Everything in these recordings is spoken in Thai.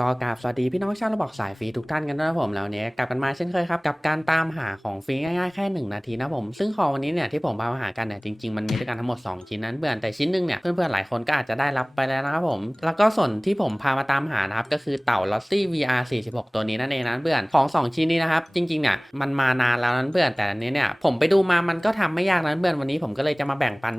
ก็กราบสวัสดีพี่น้องชาวระบอกสายฟรีทุกท่านกันด้วยนะผมแล้วเนี้ยกลับกันมาเช่นเคยครับกับการตามหาของฟรีง่ายๆแค่ 1 นาทีนะผมซึ่งของวันนี้เนี่ยที่ผมพามาหากันเนี่ยจริงๆมันมีด้วยกันทั้งหมด 2 ชิ้นนั้นเพื่อแต่ชิ้นหนึงเนี่ยเพื่อนๆหลายคนก็อาจจะได้รับไปแล้วนะครับผมแล้วก็ส่วนที่ผมพามาตามหานะครับก็คือเต่าลอสซี่ VR 46 ตัวนี้นั่นเองนะเพื่อของ 2 ชิ้นนี้นะครับจริงๆเนี่ยมันมานานแล้วนั้นเพื่อแต่อันนี้เนี่ยผมไปดูมามันก็ทำไม่ยากนั้นเพื่อวันนี้ผมก็เลยจะมาแบ่งปันเ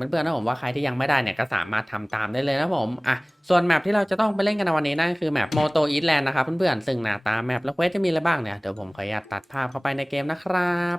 พื่อนๆนะผมว่าใครที่ยังไม่ได้เนี่ยก็สามารถทำตามได้เลยนะผมอะ ส่วนแมปที่เราจะต้องไปเล่นกันในวันนี้นั่นคือแมปโมโตอีทแลนด์นะครับเพื่อนๆ ซึ่งหน้าตาแมปและเควสจะมีอะไรบ้างเนี่ย เดี๋ยวผมขออนุญาตตัดภาพเข้าไปในเกมนะครับ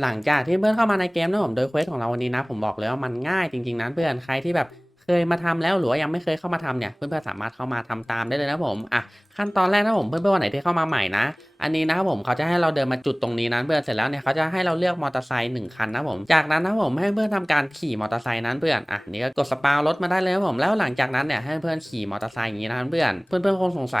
หลังจากที่เพื่อนเข้ามาในเกมนะผมโดยเควสของเราวันนี้นะ ผมบอกเลยว่ามันง่ายจริงๆนะเพื่อนใครที่แบบ เคยมาทำแล้วหรือว่ายังไม่เคยเข้ามาทำเนี่ยเพื่อนๆสามารถเข้ามาทำตามได้เลยนะผมอะขั้นตอนแรกนะผมเพื่อนๆวันไหนที่เข้ามาใหม่นะ อันนี้นะครับผมเขาจะให้เราเดินมาจุดตรงนี้นั้นเพื่อนเสร็จแล้วเนี่ยเขาจะให้เราเลือกมอเตอร์ไซค์หนึ่งคันนะผมจากนั้นนะผมให้เพื่อนทำการขี่มอเตอร์ไซค์นั้นเพื่อนอะนี่ก็กดสปาวรถมาได้เลยนะผมแล้วหลังจากนั้นเนี่ยให้เพื่อนขี่มอเตอร์ไซค์อย่างนี้นะเพื่อนเพื่อนๆคงสงสั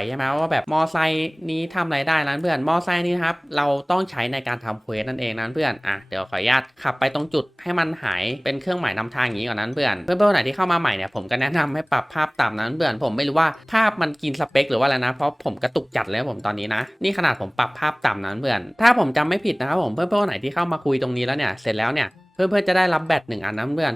ยใช่ไหมว่าแบบมอเตอร์ไซค์นี้ทำอะไรได้นั้นเพื่อนมอเตอร์ไซค์นี้ครับเราต้องใช้ในการทำเควสนั่นเองนั้นเพื่อนอะเดี๋ยวขออนุญาตขับไปตรงจุดให้มันหายเป็นเครื่องหมายนำทางอย่างนี้ก่อนนั้นเพื่อนเพื่อนๆไหนที่เข้ามาใหม่เนี่ยผมก็แนะนำให้ปรับภาพต่ำนั้นเพื่อนผมไม่รู้ว่าภาพมันกินสเปคหรือว่าอะไรนะ เพราะผมกระตุกจัดเลยผมตอนนี้นะ นี่ขนาดผมปรับภาพต่ำนั้นเพื่อนถ้าผมจำไม่ผิดนะครับผมเพื่อนๆคนไหนที่เข้ามาคุยตรงนี้แล้วเนี่ยเสร็จแล้วเนี่ยเพื่อนๆจะได้รับแบตหนึ่งอันนั้นเพื่อน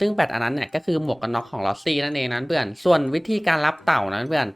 ซึ่งแบตอันนั้นเนี่ยก็คือหมวกกันน็อกของลอสซี่นั่นเองนั้นเพื่อนส่วนวิธีการรับเต่านั้นเพื่อน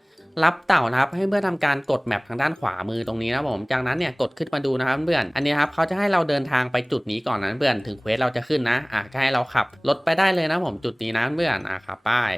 รับเต่านะครับให้เพื่อนทำการกดแมปทางด้านขวามือตรงนี้นะผมจากนั้นเนี่ยกดขึ้นมาดูนะครับเพื่อนอันนี้ครับเขาจะให้เราเดินทางไปจุดนี้ก่อนนั้นเพื่อนถึงเควสเราจะขึ้นนะอะก็ให้เราขับรถไปได้เลยนะผมจุดนี้นะเพื่อนอะขับป้าย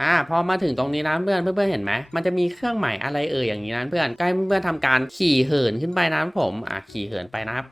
อ่าพอมาถึงตรงนี้นะเพื่อนเพื่อนเห็นไหมมันจะมีเครื่องหมายอะไรเอ่ยอย่างนี้นะเพื่อนใกล้เพื่อนทำการขี่เหินขึ้นไปนะผมอะขี่เหินไปนะครับ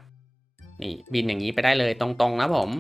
นี่บินอย่างนี้ไปได้เลยตรงๆนะผม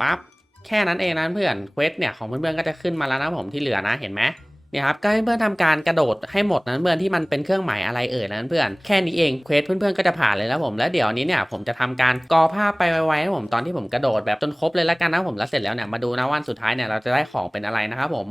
ปั๊บ แค่นั้นเองนะเพื่อนเควสเนี่ยของเพื่อนๆก็จะขึ้นมาแล้วนะผมที่เหลือนะเห็นไหมเนี่ยครับก็ให้เพื่อนทำการกระโดดให้หมดนั้นเพื่อนที่มันเป็นเครื่องหมายอะไรเอ่ยนั้นเพื่อนแค่นี้เองเควสเพื่อนๆก็จะผ่านเลยแล้วผมแล้วเดี๋ยวนี้เนี่ยผมจะทำการกอภาพไปไว้ๆนะผมตอนที่ผมกระโดดแบบจนครบเลยแล้วกันนะผมแล้วเสร็จแล้วเนี่ยมาดูนะวันสุดท้ายเนี่ยเราจะได้ของเป็นอะไรนะครับผม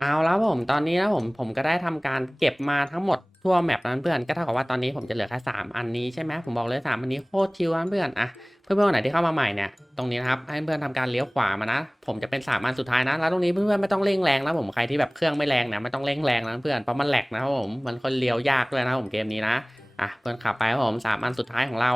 เอาแล้วผมตอนนี้นะผมผมก็ได้ทำการเก็บมาทั้งหมดทั่วแมปนั้นเพื่อนก็เท่ากับว่าตอนนี้ผมจะเหลือแค่สามอันนี้ใช่ไหมผมบอกเลยสามอันนี้โคตรชิวนะเพื่อนอะเพื่อนๆคนไหนที่เข้ามาใหม่เนี่ยตรงนี้นะครับให้เพื่อนทำการเลี้ยวขวามานะ ผมจะเป็นสามอันสุดท้ายนะแล้วตรงนี้เพื่อนๆไม่ต้องเร่งแรงนะผมใครที่แบบเครื่องไม่แรงนี่ยไม่ต้องเร่งแรงนะเพื่อนเพราะมันแหลกนะครับผมมันคนเลี้ยวยากด้วยนะผมเกมนี้นะอะเพื่อนขับไปครับผมสามอันสุดท้ายของเรา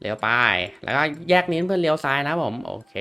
เลี้ยวไป แล้วก็แยกนี้เพื่อนเลี้ยวซ้ายนะผมโอเค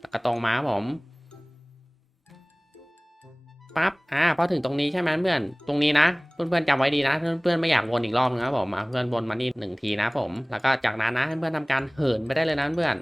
แล้วก็ตรงมาผม ปั๊บอ่าพอถึงตรงนี้ใช่ไหมเพื่อนตรงนี้นะ เพื่อนๆจำไว้ดีนะ เพื่อนๆไม่อยากวนอีกรอบนึงครับผมเพื่อนวนมานี่หนึ่งทีนะผมแล้วก็จากนั้นนะเพื่อนทำการเหินไปได้เลยนะเพื่อน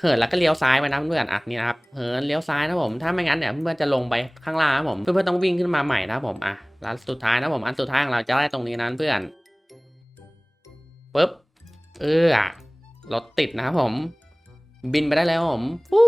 เหินแล้วก็เลี้ยวซ้ายไปนะเพื่อนอะนี่นะครับเหินเลี้ยวซ้ายนะผมถ้าไม่งั้นเนี่ยเพื่อนๆจะลงไปข้างล่างนะผมเพื่อนๆต้องวิ่งขึ้นมาใหม่นะผมอะแล้วสุดท้ายนะผมอันสุดท้ายของเราจะได้ตรงนี้นะเพื่อนปึ๊บเอออะรถติดนะครับผม บินไปได้แล้วผมฟู้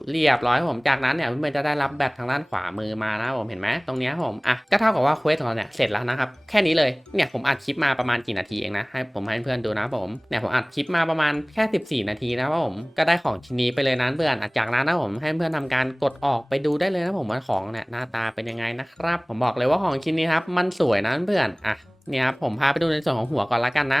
เรียบร้อยผมจากนั้นเนี่ยเพื่อนๆจะได้รับแบตทางด้านขวามือมานะผมเห็นไหมตรงนี้ผมอะก็เท่ากับว่าเควสของเราเนี่ยเสร็จแล้วนะครับแค่นี้เลยเนี่ยผมอัดคลิปมาประมาณกี่นาทีเองนะให้ผมให้เพื่อนดูนะผมเนี่ยผมอัดคลิปมาประมาณแค่ 14 นาทีนะผมก็ได้ของชิ้นนี้ไปเลยนะเพื่อนอะจากนั้นนะผมให้เพื่อนทำการกดออกไปดูได้เลยนะผมว่าของเนี่ยหน้าตาเป็นยังไงนะครับ ผมบอกเลยว่าของชิ้นนี้ครับมันสวยนะเพื่อนอะเนี่ยครับผมพาไปดูในส่วนของหัวก่อนละกันนะ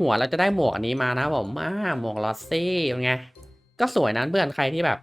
หัวเราจะได้หมวกอันนี้มานะผมอ่าหมวกลอสซี่ไงก็สวยนะเพื่อนใครที่แบบ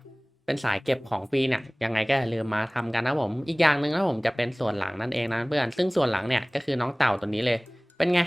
เป็นสายเก็บของฟรีเนี่ยยังไงก็อย่าลืมมาทำกันนะผมอีกอย่างหนึ่งนะผมจะเป็นส่วนหลังนั่นเองนะเพื่อนซึ่งส่วนหลังเนี่ยก็คือน้องเต่าตัวนี้เลย เป็นไง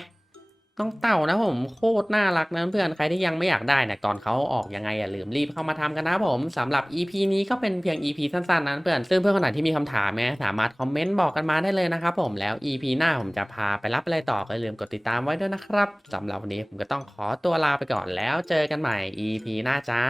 น้องเต่านะผมโคตรน่ารักนะเพื่อนใครที่ยังไม่อยากได้เนี่ยก่อนเขาออกยังไงอย่าลืมรีบเข้ามาทำกันนะผมสำหรับ EP นี้ก็เป็นเพียง EP สั้นๆนะเพื่อนซึ่งเพื่อนคนไหนที่มีคำถามเนี่ยสามารถคอมเมนต์บอกกันมาได้เลยนะครับผมแล้ว EP หน้าผมจะพาไปรับอะไรต่อก็อย่าลืมกดติดตามไว้ด้วยนะครับสำหรับวันนี้ผมก็ต้องขอตัวลาไปก่อนแล้วเจอกันใหม่ EP หน้าจ้า